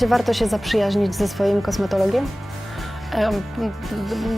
Czy warto się zaprzyjaźnić ze swoim kosmetologiem? Em,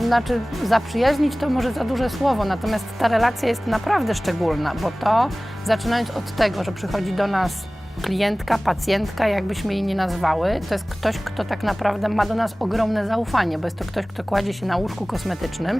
Znaczy, zaprzyjaźnić to może za duże słowo, natomiast ta relacja jest naprawdę szczególna, bo to zaczynając od tego, że przychodzi do nas klientka, pacjentka, jakbyśmy jej nie nazwały, to jest ktoś, kto tak naprawdę ma do nas ogromne zaufanie, bo jest to ktoś, kto kładzie się na łóżku kosmetycznym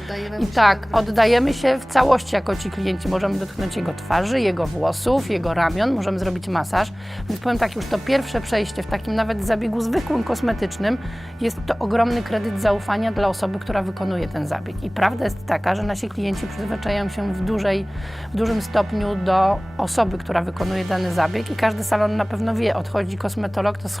i tak, oddajemy się w całości jako ci klienci. Możemy dotknąć jego twarzy, jego włosów, jego ramion, możemy zrobić masaż. Więc powiem tak, już to pierwsze przejście w takim nawet zabiegu zwykłym kosmetycznym jest to ogromny kredyt zaufania dla osoby, która wykonuje ten zabieg. I prawda jest taka, że nasi klienci przyzwyczajają się w, dużej, w dużym stopniu do osoby, która wykonuje dany zabieg i każdy salon na pewno wie, odchodzi kosmetolog, to z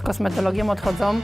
kosmetologiem odchodzą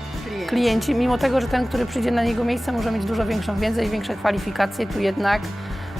klienci, mimo tego, że ten, który przyjdzie na niego miejsce może mieć dużo większą wiedzę i większe kwalifikacje, tu jednak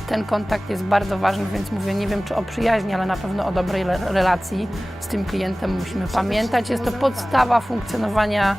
ten kontakt jest bardzo ważny, więc mówię, nie wiem czy o przyjaźni, ale na pewno o dobrej relacji z tym klientem musimy pamiętać. Jest to podstawa funkcjonowania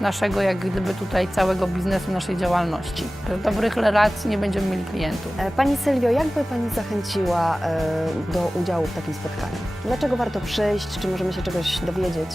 naszego, jak gdyby tutaj całego biznesu, naszej działalności. Bez dobrych relacji nie będziemy mieli klientów. E, Pani Sylwio, jak by Pani zachęciła e, do udziału w takim spotkaniu? Dlaczego warto przyjść? Czy możemy się czegoś dowiedzieć?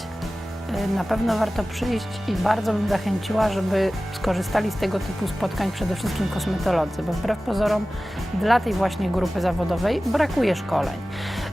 Y, Na pewno warto przyjść i bardzo bym zachęciła, żeby skorzystali z tego typu spotkań przede wszystkim kosmetolodzy, bo wbrew pozorom dla tej właśnie grupy zawodowej brakuje szkoleń.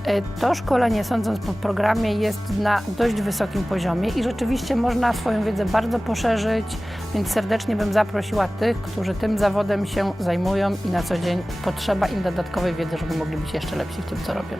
Y, To szkolenie, sądząc po programie, jest na dość wysokim poziomie i rzeczywiście można swoją wiedzę bardzo poszerzyć, więc serdecznie bym zaprosiła tych, którzy tym zawodem się zajmują i na co dzień potrzeba im dodatkowej wiedzy, żeby mogli być jeszcze lepsi w tym, co robią.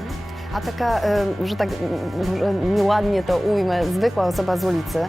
A taka, e, że tak może nieładnie to ujmę, zwykła osoba z ulicy,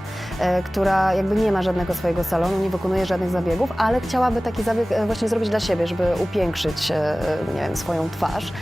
e, która jakby nie ma żadnego swojego salonu, nie wykonuje żadnych zabiegów, ale chciałaby taki zabieg e, właśnie zrobić dla siebie, żeby upiększyć, e, nie wiem, swoją twarz,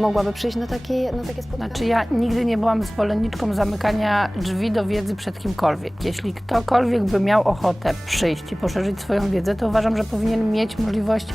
mogłaby przyjść na takie, na takie spotkanie? Znaczy ja nigdy nie byłam zwolenniczką zamykania drzwi do wiedzy przed kimkolwiek. Jeśli ktokolwiek by miał ochotę przyjść i poszerzyć swoją wiedzę, to uważam, że powinien mieć możliwość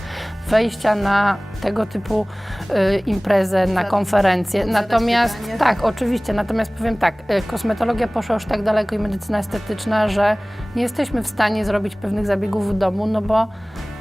wejścia na tego typu y, imprezę, na konferencję. Natomiast tak, oczywiście, natomiast powiem tak, y, kosmetologia poszła już tak daleko i medycyna estetyczna, że nie jesteśmy w stanie zrobić pewnych zabiegów w domu, no bo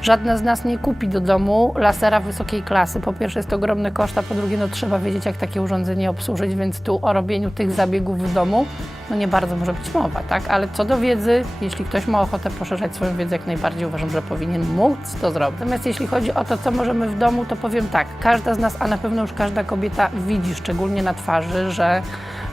Żadna z nas nie kupi do domu lasera wysokiej klasy. Po pierwsze jest to ogromny koszt, a po drugie no, trzeba wiedzieć, jak takie urządzenie obsłużyć, więc tu o robieniu tych zabiegów w domu no nie bardzo może być mowa, tak? Ale co do wiedzy, jeśli ktoś ma ochotę poszerzać swoją wiedzę, jak najbardziej uważam, że powinien móc to zrobić. Natomiast jeśli chodzi o to, co możemy w domu, to powiem tak, każda z nas, a na pewno już każda kobieta widzi, szczególnie na twarzy, że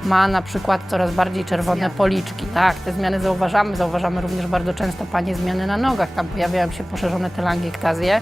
ma na przykład coraz bardziej czerwone policzki. Tak, te zmiany zauważamy. Zauważamy również bardzo często panie zmiany na nogach. Tam pojawiają się poszerzone telangiektazje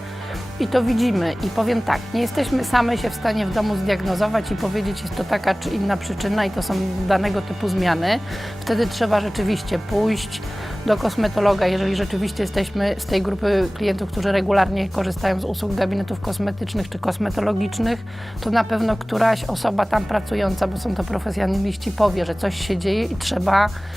i to widzimy. I powiem tak, nie jesteśmy same się w stanie w domu zdiagnozować i powiedzieć, jest to taka czy inna przyczyna i to są danego typu zmiany. Wtedy trzeba rzeczywiście pójść do kosmetologa, jeżeli rzeczywiście jesteśmy z tej grupy klientów, którzy regularnie korzystają z usług gabinetów kosmetycznych czy kosmetologicznych, to na pewno któraś osoba tam pracująca, bo są to profesjonaliści, powie, że coś się dzieje i trzeba,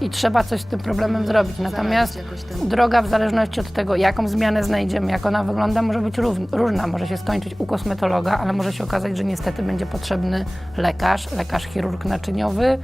i trzeba coś z tym problemem zrobić. Natomiast droga w zależności od tego, jaką zmianę znajdziemy, jak ona wygląda, może być różna. Może się skończyć u kosmetologa, ale może się okazać, że niestety będzie potrzebny lekarz, lekarz chirurg naczyniowy,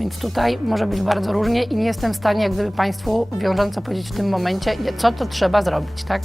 więc tutaj może być bardzo różnie i nie jestem w stanie jak gdyby Państwu wiążąco powiedzieć w tym momencie, co to trzeba zrobić, tak?